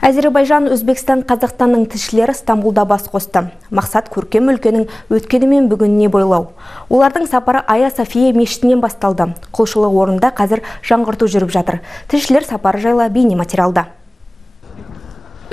Әзербайжан, Өзбекстан, Қазақстанның тілшілері Стамбулда бас қосты. Мақсат көркем өлкенің өткені мен бүгініне бойлау. Олардың сапары Ая София мешітінен басталды. Құлшылық орында қазір жаңғырту жүріп жатыр. Тілшілер сапары жайлы бейне материалда.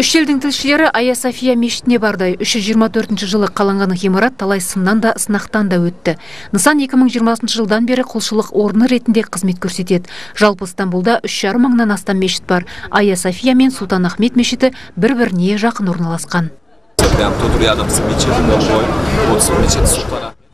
Үш елдің тілшілері ая софия мешітіне барды 324 жылы қаланған ғимарат талай сыннан да сынақтан да өтті. Нысан 2020 жылдан бері құлшылық орны ретінде қызмет көрсетеді. Жалпы стамбулда үш жарым мыңнан астам мешіт бар. Ая софия мен сұлтан ахмет мешіті бір біріне жақын орналасқан.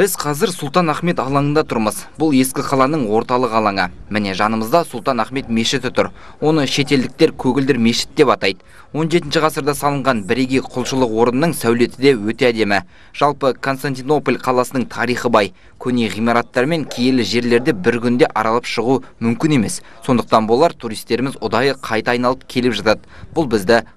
Біз қазір сұлтан ахмет алаңында тұрмыз. Бұл ескі қаланың орталық алаңы. Міне жанымызда сұлтан ахмет мешіті тұр. Оны шетелдіктер көгілдір мешіт деп атайды. 17 ғасырда салынған бірегей құлшылық орынның сәулеті де өте әдемі. Жалпы константинополь қаласының тарихы бай. Көне ғимараттар мен киелі жерлерді бір күнде аралап шығу мүмкін емес. Сондықтан болар туристеріміз ұдайы қайта айналып келіп жатады. Бұл бізді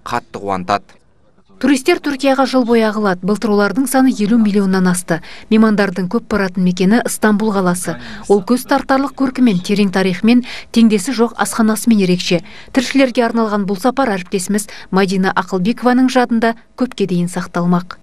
қатты қуантады. Туристер түркияға жыл бойы ағылады. Былтыр олардың саны елу миллионнан асты. Меймандардың көп баратын мекені ыстамбұл қаласы. Ол көз тартарлық көркімен терең тарихымен теңдесі жоқ асханасымен ерекше. Тілшілерге арналған бұл сапар әріптесіміз мадина ақылбекованың жадында көпке дейін сақталмақ.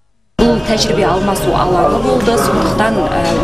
Бұл тәжірибе алмасу алаңы болды. Сондықтан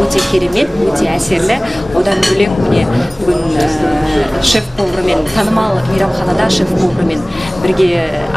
өте керемет өте әсерлі. Одан бөлек міне бүгін шеф повармен танымал мейрамханада шеф повармен бірге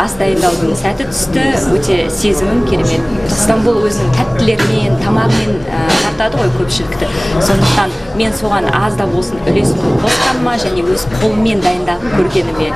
ас дайындаудың сәті түсті. Өте сезімім керемет. Стамбул өзінің тәттілерімен тамағымен тартады ғой көпшілікті. Сондықтан мен соған аз да болсын үлесімді қосқаныма және өз қолыммен дайындап көргеніме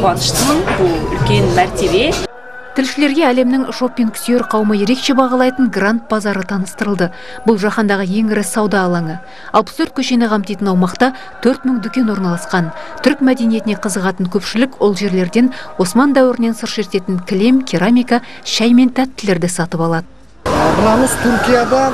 қуаныштымын. Бұл үлкен мәртебе. Тілшілерге әлемнің шоппинг сүйер қауымы ерекше бағалайтын гранд базары таныстырылды. Бұл жаһандағы ең ірі сауда алаңы. 64 көшені қамтитын аумақта 4000 дүкен орналасқан. Түрік мәдениетіне қызығатын көпшілік ол жерлерден осман дәуірінен сыр шертетін кілем керамика шай мен тәттілерді сатып алады. Бұлаңыз түркияда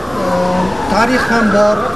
тарих бар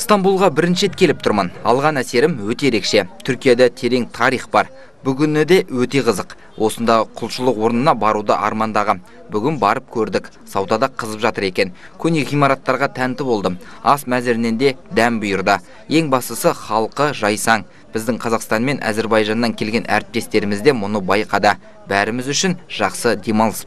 стамбулға бірінші рет келіп тұрмын. Алған әсерім өте ерекше. Түркияда терең тарих бар. Бүгіні де өте қызық. Осындағы құлшылық орнына баруды армандағам бүгін барып көрдік. Саудада қызып жатыр екен. Көне ғимараттарға тәнті болдым. Ас мәзірінен де дәм бұйырды. Ең бастысы халқы жайсаң. Біздің қазақстан мен әзірбайжаннан келген әріптестеріміз де мұны байқады. Бәріміз үшін жақсы демалыс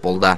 болды.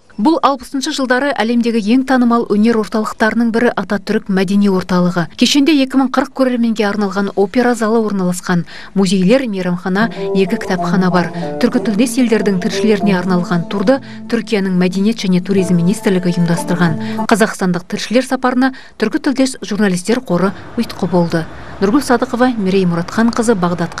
Бұл алпысыншы жылдары әлемдегі ең танымал өнер орталықтарының бірі ататүрік мәдени орталығы. Кешенде 2040 көрерменге арналған опера залы орналасқан. Музейлер мейрамхана екі кітапхана бар. Түркі тілдес елдердің тілшілеріне арналған турды түркияның мәдениет және туризм министрлігі ұйымдастырған. Қазақстандық тілшілер сапарына түркі тілдес журналистер қоры ұйытқы болды. Нұргүл садықова мерей мұратханқызы бағдат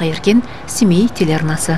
қайыркен семей телеарнасы.